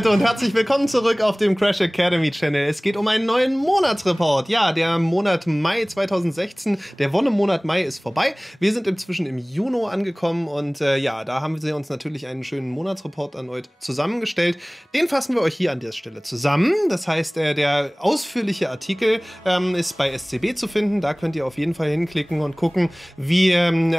Leute und herzlich willkommen zurück auf dem Crash Academy Channel. Es geht um einen neuen Monatsreport. Ja, der Monat Mai 2016, der Wonnemonat Mai ist vorbei. Wir sind inzwischen im Juni angekommen und äh, ja, da haben wir uns natürlich einen schönen Monatsreport erneut zusammengestellt. Den fassen wir euch hier an der Stelle zusammen. Das heißt, äh, der ausführliche Artikel ähm, ist bei SCB zu finden. Da könnt ihr auf jeden Fall hinklicken und gucken, wie ähm,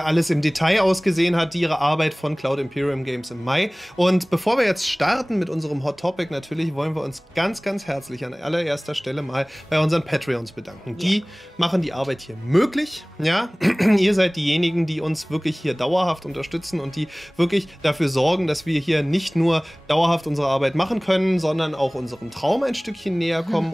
alles im Detail ausgesehen hat, ihre Arbeit von Cloud Imperium Games im Mai. Und bevor wir jetzt starten mit unserem Hot Topic, natürlich wollen wir uns ganz, ganz herzlich an allererster Stelle mal bei unseren Patreons bedanken. Die ja. machen die Arbeit hier möglich. Ja, ihr seid diejenigen, die uns wirklich hier dauerhaft unterstützen und die wirklich dafür sorgen, dass wir hier nicht nur dauerhaft unsere Arbeit machen können, sondern auch unserem Traum ein Stückchen näher kommen mhm.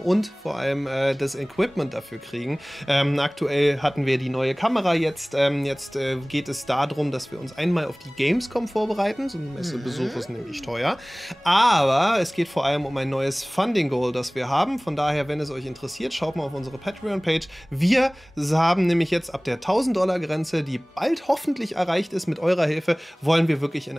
und vor allem äh, das Equipment dafür kriegen. Ähm, aktuell hatten wir die neue Kamera jetzt. Ähm, jetzt äh, geht es darum, dass wir uns einmal auf die Gamescom vorbereiten. So ein Messebesuch mhm. ist nämlich teuer. Aber es geht vor allem um ein neues Funding Goal, das wir haben. Von daher, wenn es euch interessiert, schaut mal auf unsere Patreon-Page. Wir haben nämlich jetzt ab der 1000 Dollar Grenze, die bald hoffentlich erreicht ist mit eurer Hilfe, wollen wir wirklich in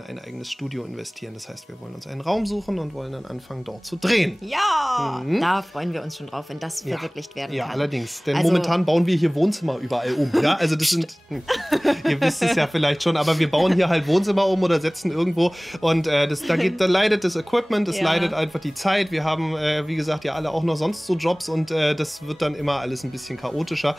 ein eigenes Studio investieren. Das heißt, wir wollen uns einen Raum suchen und wollen dann anfangen, dort zu drehen. Ja, mhm. da freuen wir uns schon drauf, wenn das ja. verwirklicht werden ja, kann. Ja, allerdings. Denn also, momentan bauen wir hier Wohnzimmer überall um. Ja, also das sind, ihr wisst es ja vielleicht schon, aber wir bauen hier halt Wohnzimmer um oder setzen irgendwo und äh, das, da, geht, da leidet das Equipment, es ja. leidet einfach die Zeit. Wir haben, äh, wie gesagt, ja alle auch noch sonst so Jobs und äh, das wird dann immer alles ein bisschen chaotischer.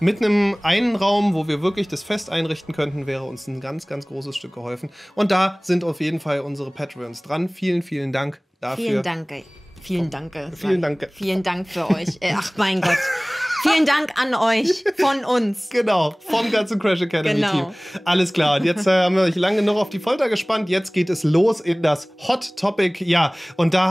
Mit einem einen Raum, wo wir wirklich das fest einrichten könnten, wäre uns ein ganz, ganz großes Stück geholfen. Und da sind auf jeden Fall unsere Patreons dran. Vielen, vielen Dank dafür. Vielen Dank. Vielen Dank. Vielen Dank. Vielen Dank für euch. Äh, ach mein Gott. Vielen Dank an euch von uns. Genau, vom ganzen Crash Academy genau. Team. Alles klar. Und jetzt äh, haben wir euch lange genug auf die Folter gespannt. Jetzt geht es los in das Hot Topic. Ja, und da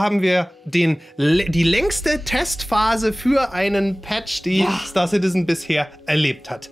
haben wir den, die längste Testphase für einen Patch, die ja. Star Citizen bisher erlebt hat.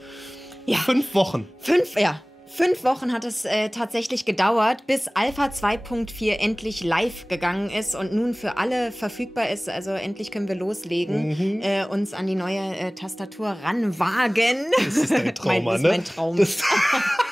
Ja. Fünf Wochen. Fünf, ja. Fünf Wochen hat es äh, tatsächlich gedauert, bis Alpha 2.4 endlich live gegangen ist und nun für alle verfügbar ist. Also endlich können wir loslegen, mhm. äh, uns an die neue äh, Tastatur ranwagen. Das ist dein Trauma, mein, ne? Das ist mein Traum.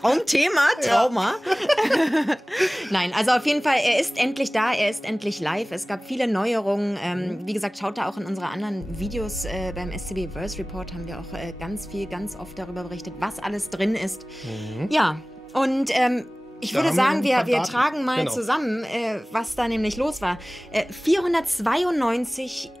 Traumthema, Trauma. Ja. Nein, also auf jeden Fall, er ist endlich da, er ist endlich live. Es gab viele Neuerungen. Ähm, wie gesagt, schaut da auch in unsere anderen Videos äh, beim SCB Verse Report, haben wir auch äh, ganz viel, ganz oft darüber berichtet, was alles drin ist. Mhm. Ja, und ähm, ich würde sagen, wir, wir tragen mal genau. zusammen, äh, was da nämlich los war. Äh, 492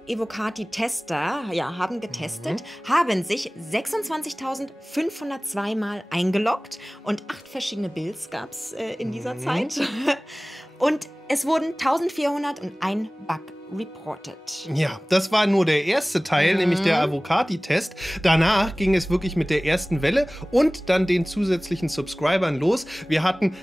Evocati-Tester ja, haben getestet, mhm. haben sich 26.502 Mal eingeloggt und acht verschiedene Builds gab es äh, in dieser mhm. Zeit. und es wurden 1401 Bug reported. Ja, das war nur der erste Teil, mhm. nämlich der Avocati-Test. Danach ging es wirklich mit der ersten Welle und dann den zusätzlichen Subscribern los. Wir hatten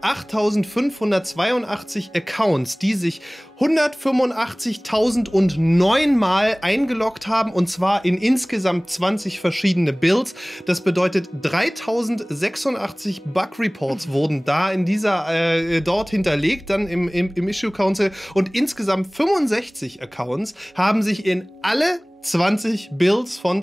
8582 Accounts, die sich 185.009 Mal eingeloggt haben und zwar in insgesamt 20 verschiedene Builds. Das bedeutet 3086 Bug Reports wurden da in dieser äh, dort hinterlegt, dann im, im, im Issue Council und insgesamt 65 Accounts haben sich in alle 20 Builds von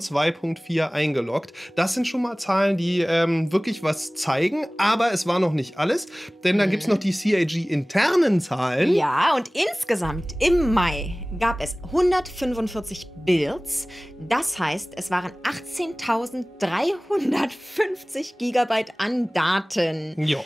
2.4 eingeloggt. Das sind schon mal Zahlen, die ähm, wirklich was zeigen, aber es war noch nicht alles, denn dann mhm. gibt es noch die CAG-internen Zahlen. Ja, und insgesamt im Mai gab es 145 Builds. Das heißt, es waren 18.350 Gigabyte an Daten. Ja,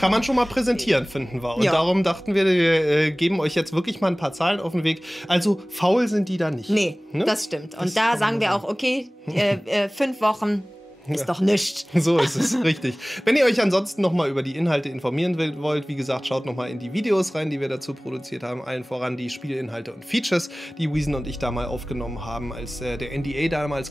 kann man schon mal präsentieren, finden wir. Und jo. darum dachten wir, wir äh, geben euch jetzt wirklich mal ein paar Zahlen auf den Weg. Also faul sind die da nicht. Nee, ne? das stimmt. Und das da sagen wir auch, okay, äh, äh, fünf Wochen ist ja. doch nichts. So ist es, richtig. Wenn ihr euch ansonsten nochmal über die Inhalte informieren wollt, wie gesagt, schaut nochmal in die Videos rein, die wir dazu produziert haben. Allen voran die Spielinhalte und Features, die Wiesen und ich da mal aufgenommen haben, als äh, der NDA damals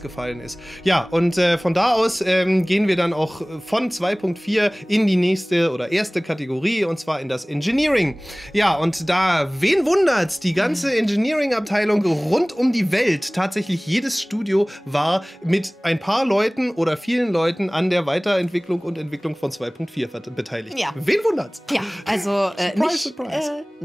gefallen ist. Ja, und äh, von da aus ähm, gehen wir dann auch von 2.4 in die nächste oder erste Kategorie und zwar in das Engineering. Ja, und da, wen wundert's? Die ganze Engineering-Abteilung rund um die Welt, tatsächlich jedes Studio war mit ein paar Leuten oder vielen Leuten an der Weiterentwicklung und Entwicklung von 2.4 beteiligt. Ja. Wen wundert's? Ja, also äh, Surprise, mich surprise. Äh,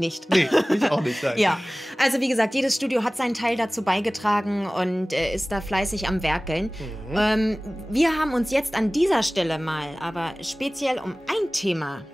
nicht. Nee, ich auch nicht. Nein. Ja, also wie gesagt, jedes Studio hat seinen Teil dazu beigetragen und äh, ist da fleißig am Werkeln. Mhm. Ähm, wir haben uns jetzt an dieser Stelle mal aber speziell um ein Thema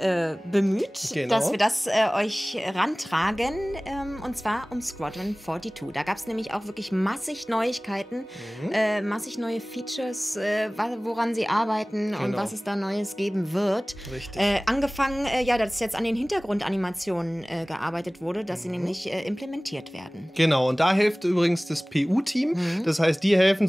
äh, bemüht, Mhm. Genau. dass wir das äh, euch rantragen ähm, und zwar um Squadron 42. Da gab es nämlich auch wirklich massig Neuigkeiten, Mhm. äh, massig neue Features, äh, woran sie arbeiten und Genau. was es da Neues geben wird. Richtig. Äh, angefangen, äh, ja, dass jetzt an den Hintergrundanimationen äh, gearbeitet wurde, dass Mhm. sie nämlich äh, implementiert werden. Genau, und da hilft übrigens das PU-Team. Mhm. Das heißt, die helfen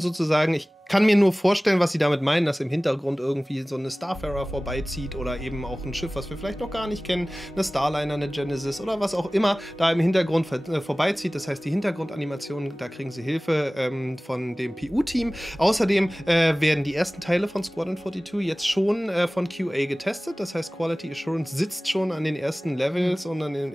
sozusagen, ich kann mir nur vorstellen, was sie damit meinen, dass im Hintergrund irgendwie so eine Starfarer vorbeizieht oder eben auch ein Schiff, was wir vielleicht noch gar nicht kennen, eine Starliner, eine Genesis oder was auch immer da im Hintergrund äh, vorbeizieht. Das heißt, die Hintergrundanimationen, da kriegen sie Hilfe ähm, von dem PU-Team. Außerdem äh, werden die ersten Teile von Squadron 42 jetzt schon äh, von QA getestet. Das heißt, Quality Assurance sitzt schon an den ersten Levels und an den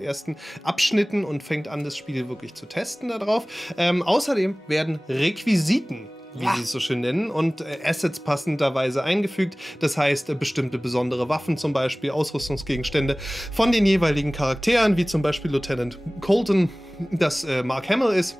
ersten Abschnitten und fängt an, das Spiel wirklich zu testen darauf. Ähm, außerdem werden Requisiten wie Ja. sie es so schön nennen, und äh, Assets passenderweise eingefügt. Das heißt, äh, bestimmte besondere Waffen, zum Beispiel Ausrüstungsgegenstände von den jeweiligen Charakteren, wie zum Beispiel Lieutenant Colton, das äh, Mark Hamill ist.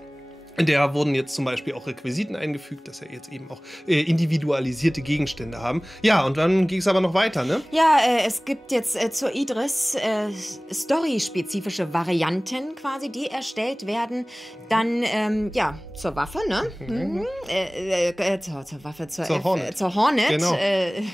In der wurden jetzt zum Beispiel auch Requisiten eingefügt, dass er jetzt eben auch äh, individualisierte Gegenstände haben. Ja, und dann ging es aber noch weiter, ne? Ja, äh, es gibt jetzt äh, zur Idris äh, story-spezifische Varianten quasi, die erstellt werden. Dann, ähm, ja, zur Waffe, ne? Mhm. Äh, äh, äh, zur, zur Waffe, zur, Zur F- Hornet. zur Hornet, Genau.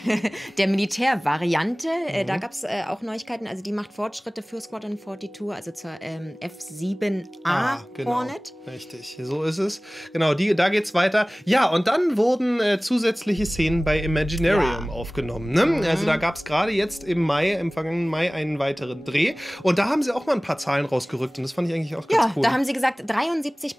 der Militärvariante. Äh, da gab es auch Neuigkeiten. Also die macht Fortschritte für Squadron 42, also zur ähm, F7A genau. Hornet. Richtig, so ist es. Genau, die, da geht's weiter. Ja, und dann wurden äh, zusätzliche Szenen bei Imaginarium Ja. Mhm. aufgenommen. Ne? Also da gab es gerade jetzt im Mai, im vergangenen Mai, einen weiteren Dreh. Und da haben sie auch mal ein paar Zahlen rausgerückt. Und das fand ich eigentlich auch ganz Ja, cool. da haben sie gesagt, 73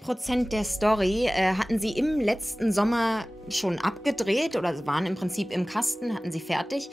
Prozent der Story äh, hatten sie im letzten Sommer schon abgedreht oder waren im Prinzip im Kasten, hatten sie fertig.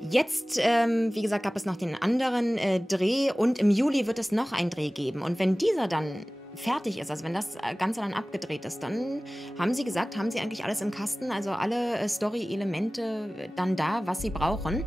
Jetzt, ähm, wie gesagt, gab es noch den anderen äh, Dreh und im Juli wird es noch einen Dreh geben. Und wenn dieser dann fertig ist, also wenn das äh, Ganze dann abgedreht ist, dann haben sie gesagt, haben sie eigentlich alles im Kasten, also alle äh, Story-Elemente äh, dann da, was sie brauchen.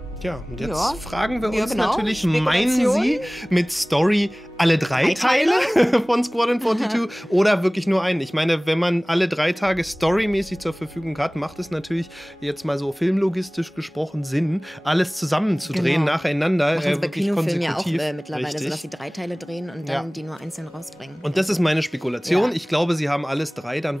Ja, und jetzt Ja. fragen wir uns Ja, genau. natürlich, meinen. Sie mit Story alle drei, Drei Teile, Teile? von Squadron 42 oder wirklich nur einen? Ich meine, wenn man alle drei Tage storymäßig zur Verfügung hat, macht es natürlich jetzt mal so filmlogistisch gesprochen Sinn, alles zusammenzudrehen Genau. nacheinander. Machen sie bei Kinofilmen ja auch äh, mittlerweile, so Richtig. dass sie drei Teile drehen und Ja. dann die nur einzeln rausbringen. Und das ist meine Spekulation. Ja. Ich glaube, sie haben alles drei dann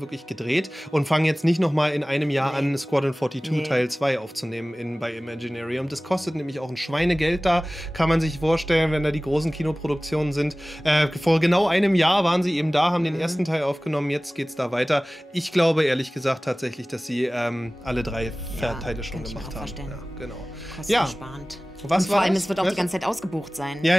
wirklich gedreht und fangen jetzt nicht nochmal in einem Jahr Nee. an, Squadron 42 Nee. Teil 2 aufzunehmen in, bei Imaginarium. Das kostet nämlich auch ein Schweinegeld da, kann man sich vorstellen, wenn da die großen Kinoproduktionen sind. Äh, vor genau einem Jahr waren sie eben da, haben Mhm. den ersten Teil aufgenommen, jetzt geht es da weiter. Ich glaube ehrlich gesagt tatsächlich, dass sie ähm, alle drei Ja, Teile schon gemacht haben. Ja, genau. Kostensparend. Was und vor allem, es wird auch die ganze Zeit ausgebucht sein. Ja,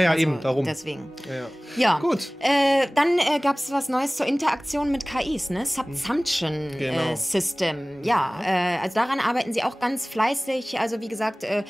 ja, Also eben, darum. Deswegen. Ja, ja. Ja. Gut. Äh, dann äh, gab es was Neues zur Interaktion mit KIs, ne? Subsumption Genau. äh, System. Ja, äh, also daran arbeiten sie auch ganz fleißig. Also wie gesagt, äh,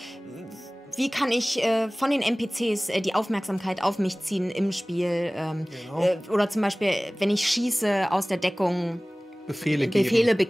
wie kann ich äh, von den NPCs äh, die Aufmerksamkeit auf mich ziehen im Spiel? Ähm, Genau. äh, oder zum Beispiel, wenn ich schieße aus der Deckung, Befehle geben. Befehle be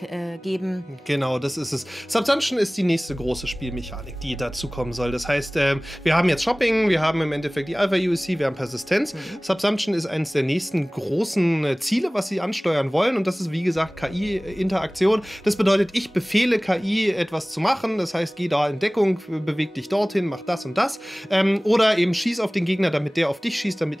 äh, geben. Genau, das ist es. Subsumption ist die nächste große Spielmechanik, die dazu kommen soll. Das heißt, ähm, wir haben jetzt Shopping, wir haben im Endeffekt die Alpha USC, wir haben Persistenz. Subsumption ist eines der nächsten großen äh, Ziele, was sie ansteuern wollen. Und das ist, wie gesagt, KI-Interaktion. Das bedeutet, ich befehle KI etwas zu machen. Das heißt, geh da in Deckung, beweg dich dorthin, mach das und das. Ähm, oder eben schieß auf den Gegner, damit der auf dich schießt, damit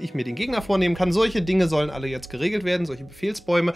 ich mir den Gegner vornehmen kann. Solche Dinge sollen alle jetzt geregelt werden, solche Befehlsbäume.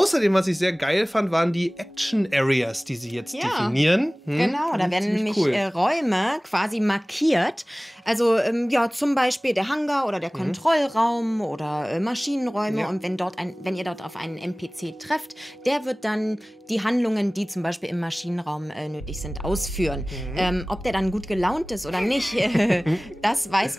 Außerdem, was ich sehr geil fand, waren die Action Areas, die sie jetzt Ja. definieren. Hm? Genau, da werden Ziemlich nämlich cool. äh, Räume quasi markiert. Also ähm, ja, zum Beispiel der Hangar oder der Kontrollraum oder äh, Maschinenräume. Mhm. Ja. Und wenn, dort ein, wenn ihr dort auf einen NPC trefft, der wird dann die Handlungen, die zum Beispiel im Maschinenraum äh, nötig sind, ausführen. Mhm. Ähm, ob der dann gut gelaunt ist oder nicht, äh, das weiß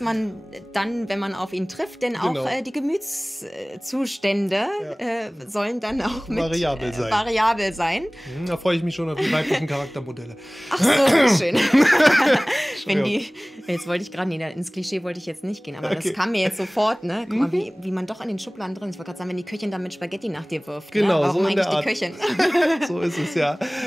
man dann, wenn man auf ihn trifft. Denn Genau. auch äh, die Gemütszustände äh, sollen dann auch mit Variabel äh, sein. variabel sein. Hm, Da freue ich mich schon auf die weiblichen Charaktermodelle. Ach so, schön. Wenn die, jetzt wollte ich gerade, nee, ins Klischee wollte ich jetzt nicht gehen, aber okay. das kam mir jetzt sofort, ne? Guck mal, mhm. wie, wie man doch in den Schubladen drin ist. Ich wollte gerade sagen, wenn die Köchin dann mit Spaghetti nach dir wirft. Ne? Genau, ne? Warum so eigentlich die Köchin? so ist es, ja.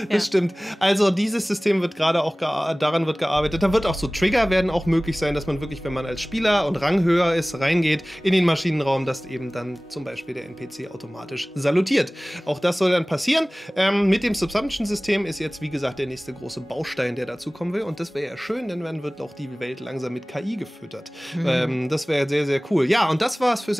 Das ja. stimmt. Also dieses System wird gerade auch, daran wird gearbeitet. Da wird auch so Trigger werden auch möglich sein, dass man wirklich, wenn man als Spieler und Rang höher ist, reingeht in den Maschinenraum, dass eben dann zum Beispiel der NPC automatisch salutiert. Auch das soll dann passieren. Ähm, mit dem Subsumption-System ist jetzt, wie gesagt, der nächste große Baustein, der dazu kommen will. Und das wäre ja schön, denn dann wird auch die Welt langsam mit KI gefüttert. Mhm. Ähm, das wäre sehr, sehr cool. Ja, und das war's fürs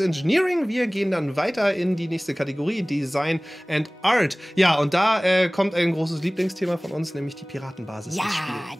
Engineering. Wir gehen dann weiter in die nächste Kategorie, Design and Art. Ja, und da äh, kommt ein großes Lieblingsthema von uns, nämlich die Piratenbasis. Ja,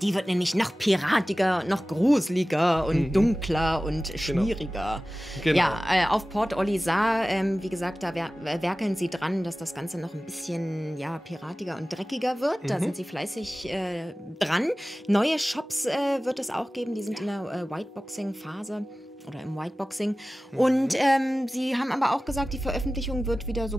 die wird nämlich noch piratiger, noch gruseliger und mhm. dunkler und schmieriger. Genau. Ja, äh, auf Port Olisar, ähm, wie gesagt, da wer werkeln sie dran, dass das Ganze noch ein bisschen ja, piratiger und dreckiger wird. Mhm. Da sind sie fleißig äh, dran. Neue Shops äh, wird es auch geben, die sind in der äh, Whiteboxing-Phase oder im Whiteboxing. Mhm. Und ähm, sie haben aber auch gesagt, die Veröffentlichung wird wieder so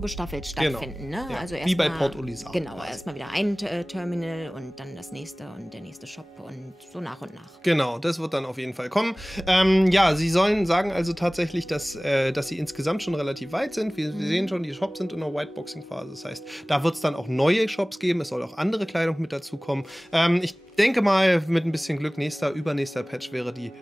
gestaffelt genau. stattfinden. Genau. Ne? Ja. Also Wie bei Port Olisar. Genau, erstmal wieder ein äh, Terminal und dann das nächste und der nächste Shop und so nach und nach. Genau, das wird dann auf jeden Fall kommen. Ähm, ja, sie sollen sagen also tatsächlich, dass, äh, dass sie insgesamt schon relativ weit sind. Wir, mhm. sehen schon, die Shops sind in der Whiteboxing-Phase. Das heißt, da wird es dann auch neue Shops geben. Es soll auch andere Kleidung mit dazu kommen. Ähm, ich denke mal, mit ein bisschen Glück, nächster, übernächster Patch wäre die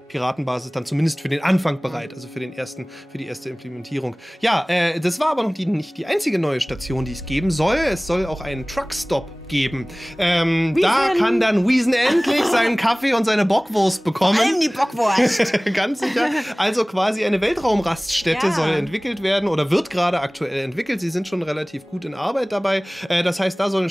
Piratenbasis dann zumindest für den Anfang bereit, also für den ersten, für die erste Implementierung. Ja, äh, das war aber noch die, nicht die einzige neue Station, die es geben soll. Es soll auch einen Truckstop geben. Ähm, da kann dann Wiesen endlich seinen Kaffee und seine Bockwurst bekommen. Vor allem die Bockwurst. Ganz sicher. Also quasi eine Weltraumraststätte ja. soll entwickelt werden oder wird gerade aktuell entwickelt. Sie sind schon relativ gut in Arbeit dabei. Äh, das heißt, da sollen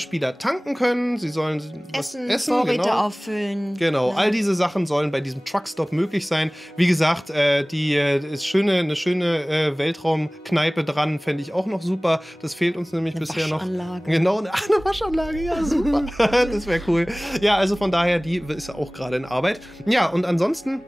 Spieler tanken können, sie sollen essen, essen Vorräte genau. auffüllen. Genau, ja. all diese Sachen sollen bei diesem Truckstop möglich sein. Wie gesagt, äh, die äh, ist schöne, eine schöne äh, Weltraumkneipe dran, fände ich auch noch super. Das fehlt uns nämlich eine bisher noch. Genau, eine, eine Waschanlage ja, super. das wäre cool. Ja, also von daher, die ist auch gerade in Arbeit. Ja, und ansonsten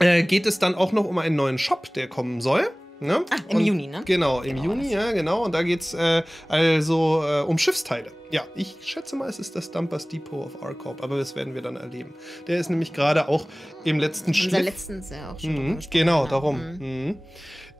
äh, geht es dann auch noch um einen neuen Shop, der kommen soll. Ne? Ah, im und, Juni, ne? Genau, im genau, Juni, ja, genau. Und da geht es äh, also äh, um Schiffsteile. Ja, ich schätze mal, es ist das Dumpers Depot of Arcorp, aber das werden wir dann erleben. Der ist nämlich gerade auch im letzten Schritt. Unser letztens ja auch schon. Mhm, genau, darum. Mhm. Mhm.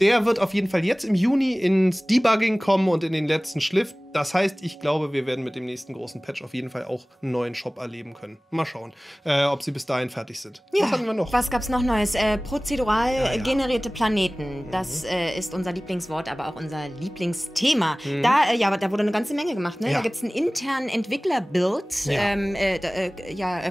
Der wird auf jeden Fall jetzt im Juni ins Debugging kommen und in den letzten Schliff. Das heißt, ich glaube, wir werden mit dem nächsten großen Patch auf jeden Fall auch einen neuen Shop erleben können. Mal schauen, äh, ob sie bis dahin fertig sind. Ja, was hatten wir noch? Was gab es noch Neues? Äh, prozedural ja, ja. generierte Planeten. Das mhm. äh, ist unser Lieblingswort, aber auch unser Lieblingsthema. Mhm. Da, äh, ja, da wurde eine ganze Menge gemacht. Ne? Da gibt es einen internen Entwickler-Build. Ähm, äh, äh, ja,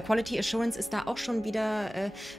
Quality Assurance ist da auch schon wieder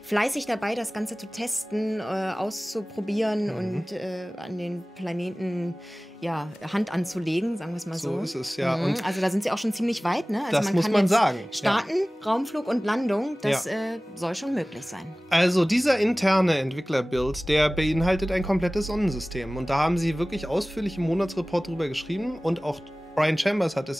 fleißig dabei, das Ganze zu testen, auszuprobieren mhm. und an den Planeten ja, Hand anzulegen, sagen wir es mal so. So ist es, ja. Mhm. also da sind sie auch schon ziemlich weit, ne? Also das man muss man sagen. Starten, ja. Raumflug und Landung, das ja. äh, soll schon möglich sein. Also dieser interne Entwicklerbuild, der beinhaltet ein komplettes Sonnensystem. Und da haben sie wirklich ausführlich im Monatsreport drüber geschrieben und auch Brian Chambers hat es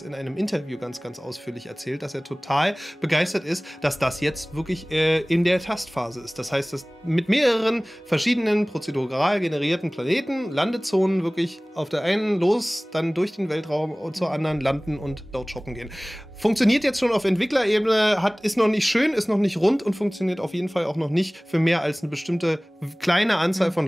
in einem Interview ganz, ganz ausführlich erzählt, dass er total begeistert ist, dass das jetzt wirklich äh, in der Tastphase ist. Das heißt, dass mit mehreren verschiedenen prozedural generierten Planeten, Landezonen wirklich auf der einen los, dann durch den Weltraum zur anderen landen und dort shoppen gehen. Funktioniert jetzt schon auf Entwicklerebene, hat, ist noch nicht schön, ist noch nicht rund und funktioniert auf jeden Fall auch noch nicht für mehr als eine bestimmte kleine Anzahl mhm. von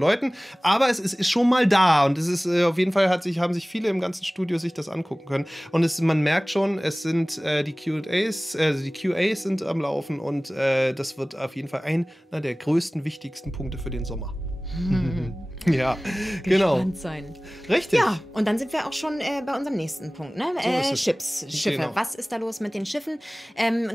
Leuten. Aber es ist, ist, schon mal da und es ist äh, auf jeden Fall hat sich, haben sich viele im ganzen Studio sich das angucken können. Und es, man merkt schon, es sind äh, die QAs, äh, die QAs sind am Laufen und äh, das wird auf jeden Fall einer der größten, wichtigsten Punkte für den Sommer. Hm. Ja, genau. Sein. Richtig. Ja, und dann sind wir auch schon äh, bei unserem nächsten Punkt, ne? So äh, Chips, Schiffe. Genau. Was ist da los mit den Schiffen? Ähm,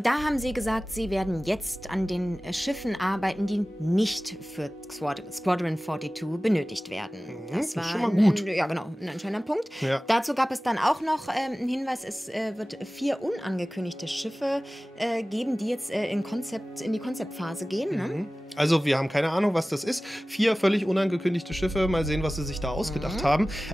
da haben sie gesagt, sie werden jetzt an den äh, Schiffen arbeiten, die nicht für Squad Squadron 42 benötigt werden. Mhm, das war schon mal gut. Ein, ja, genau, ein entscheidender Punkt. Ja. Dazu gab es dann auch noch ähm, einen Hinweis, es äh, wird vier unangekündigte Schiffe äh, geben, die jetzt äh, in, Konzept, in die Konzeptphase gehen. Ne? Also wir haben keine Ahnung, was das ist. Vier völlig unangekündigte Schiffe. Mal sehen, was sie sich da ausgedacht mhm. haben.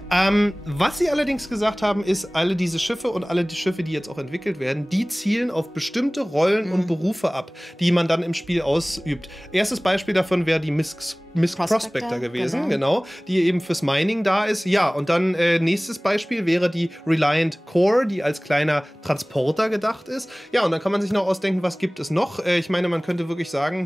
Ähm, was sie allerdings gesagt haben, ist, alle diese Schiffe und alle die Schiffe, die jetzt auch entwickelt werden, die zielen auf bestimmte Rollen mhm. und Berufe ab, die man dann im Spiel ausübt. Erstes Beispiel davon wäre die Misk Miss Prospector, Prospector, gewesen, genau. genau. die eben fürs Mining da ist. Ja, und dann äh, nächstes Beispiel wäre die Reliant Core, die als kleiner Transporter gedacht ist. Ja, und dann kann man sich noch ausdenken, was gibt es noch. Äh, ich meine, man könnte wirklich sagen,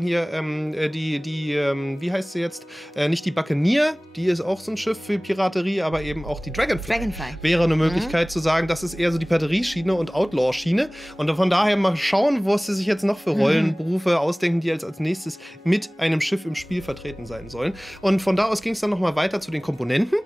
hier ähm, äh, die, die ähm, wie heißt sie jetzt? Äh, nicht die Buccaneer, die ist auch so ein Schiff für Piraterie, aber eben auch die Dragonfly. Dragonfly. Wäre eine Möglichkeit zu sagen, das ist eher so die Piraterieschiene und Outlaw-Schiene. Und von daher mal schauen, was sie sich jetzt noch für Rollenberufe ausdenken, die als, als nächstes mit einem Schiff im Spiel vertreten sein sollen. Und von da aus ging es dann nochmal weiter zu den Komponenten.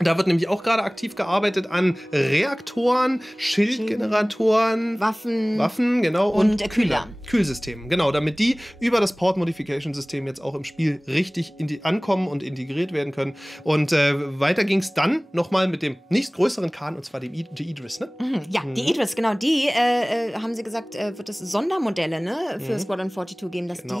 Da wird nämlich auch gerade aktiv gearbeitet an Reaktoren, Schildgeneratoren, Waffen. Waffen, genau. Und, äh, Kühler. Kühlsystemen, genau, damit die über das Port Modification System jetzt auch im Spiel richtig in die ankommen und integriert werden können. Und äh, weiter ging es dann nochmal mit dem nächstgrößeren Kahn, und zwar dem I die Idris, ne? Mhm, Ja, die Idris, genau, die äh, äh, haben sie gesagt, äh, wird es Sondermodelle ne, für Squadron 42 geben, dass Genau.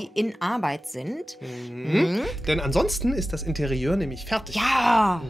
die in Arbeit sind. Mhm. Denn ansonsten ist das Interieur nämlich fertig. Ja!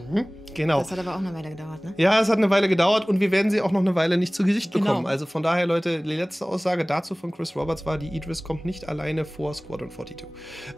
Mhm, genau. Das hat aber auch eine Weile gedauert, ne? Ja, es hat eine Weile gedauert und wir werden sie auch noch eine Weile nicht zu Gesicht Genau. bekommen. Also von daher, Leute, die letzte Aussage dazu von Chris Roberts war, die Idris kommt nicht alleine vor Squadron 42.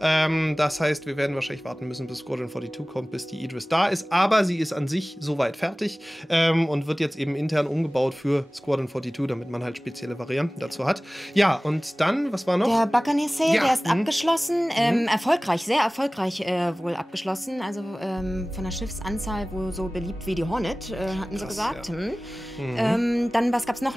Ähm, das heißt, wir werden wahrscheinlich warten müssen, bis Squadron 42 kommt, bis die Idris da ist. Aber sie ist an sich soweit fertig ähm, und wird jetzt eben intern umgebaut für Squadron 42, damit man halt spezielle Varianten dazu hat. Ja, und dann, was war noch? Der Buccaneer Sale, Ja, der ist mhm. abgeschlossen. Ähm, erfolgreich, sehr erfolgreich äh, wohl abgeschlossen. Also ähm, von der Schiffsanzahl wohl so beliebt wie die Hornet, äh, hatten sie Krass, gesagt. ja. Hm. Ähm, dann, was gab's noch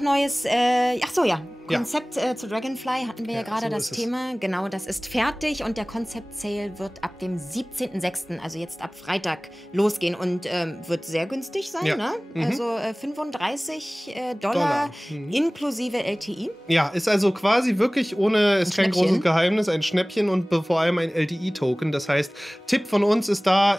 Neues? Äh, ach so, ja. Ja. Konzept äh, zu Dragonfly hatten wir ja, Ja, gerade so das ist es. Thema. Genau, das ist fertig und der Concept Sale wird ab dem 17.06., also jetzt ab Freitag, losgehen und ähm, wird sehr günstig sein. Ja. Ne? Mhm. Also äh, 35 äh, Dollar, Dollar. Mhm. inklusive LTI. Ja, ist also quasi wirklich ohne, ist kein großes Geheimnis, ein Schnäppchen und vor allem ein LTI-Token. Das heißt, Tipp von uns ist da,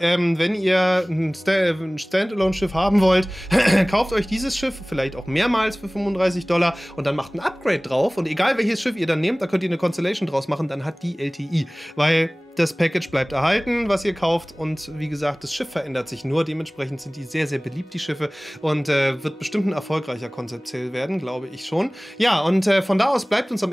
ähm, wenn ihr ein, Sta ein Standalone-Schiff haben wollt, kauft euch dieses Schiff, vielleicht auch mehrmals für 35 Dollar und dann macht ein Upgrade drauf. Und egal welches Schiff ihr dann nehmt, da könnt ihr eine Constellation draus machen, dann hat die LTI. Weil das Package bleibt erhalten, was ihr kauft. Und wie gesagt, das Schiff verändert sich nur. Dementsprechend sind die sehr, sehr beliebt, die Schiffe. Und äh, wird bestimmt ein erfolgreicher Konzeptziel werden, glaube ich schon. Ja, und äh, von da aus bleibt uns am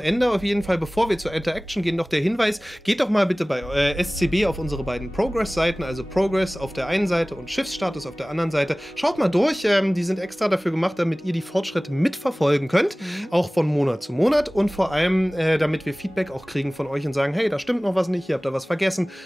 Ende auf jeden Fall, bevor wir zur Interaction gehen, noch der Hinweis: geht doch mal bitte bei äh, SCB auf unsere beiden Progress-Seiten, also Progress auf der einen Seite und Schiffsstatus auf der anderen Seite. Schaut mal durch. Ähm, die sind extra dafür gemacht, damit ihr die Fortschritte mitverfolgen könnt. Auch von Monat zu Monat. Und vor allem, äh, damit wir Feedback auch kriegen von euch und sagen: hey, da stimmt noch was nicht, ihr habt da was vergessen.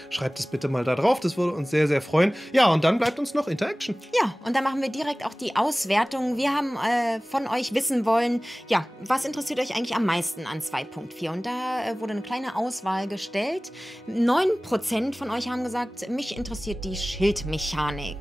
Schreibt es bitte mal da drauf. Das würde uns sehr, sehr freuen. Ja, und dann bleibt uns noch Interaction. Ja, und dann machen wir direkt auch die Auswertung. Wir haben äh, von euch wissen wollen, ja, was interessiert euch eigentlich am meisten an 2.4? Und da äh, wurde eine kleine Auswahl gestellt. 9% von euch haben gesagt, mich interessiert die Schildmechanik.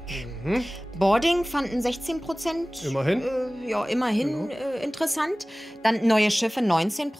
Boarding fanden 16%. Immerhin. Äh, ja, immerhin äh, interessant. Dann neue Schiffe 19%.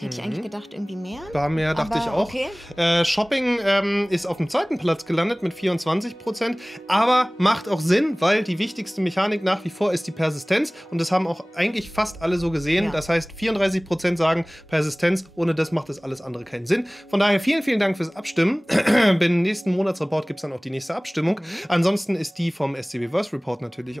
Hätte ich eigentlich gedacht, irgendwie mehr. Da mehr dachte Aber ich auch. okay. Äh, Shopping ähm, ist auf dem zweiten Platz gelandet mit 24%, aber macht auch Sinn, weil die wichtigste Mechanik nach wie vor ist die Persistenz und das haben auch eigentlich fast alle so gesehen. Ja. Das heißt, 34% sagen Persistenz, ohne das macht das alles andere keinen Sinn. Von daher vielen, vielen Dank fürs Abstimmen. Beim nächsten Monatsreport gibt es dann auch die nächste Abstimmung. Mhm. Ansonsten ist die vom SCB Verse Report natürlich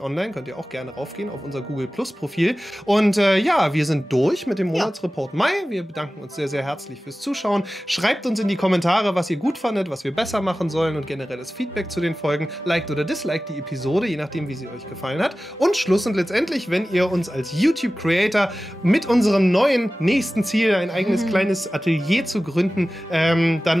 online. Könnt ihr auch gerne raufgehen auf unser Google Plus Profil. Und äh, ja, wir sind durch mit dem Monatsreport Mai. Wir bedanken uns sehr, sehr herzlich fürs Zuschauen. Schreibt uns in die Kommentare, was ihr gut fandet, was wir besser machen sollen und generelles Feedback zu den Folgen. Liked oder disliked die Episode, je nachdem, wie sie euch gefallen hat. Und Schluss und letztendlich, wenn ihr uns als YouTube-Creator mit unserem neuen nächsten Ziel, ein eigenes kleines Atelier zu gründen, ähm, dann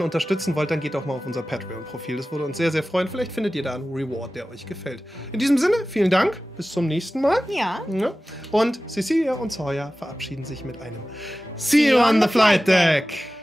unterstützen wollt, dann geht doch mal auf unser Patreon-Profil. Das würde uns sehr, sehr freuen. Vielleicht findet ihr da einen Reward, der euch gefällt. In diesem Sinne, vielen Dank. Bis zum nächsten Mal. Ja. Ja. Und Cecilia und Sawyer verabschieden sich mit einem See you on the flight deck.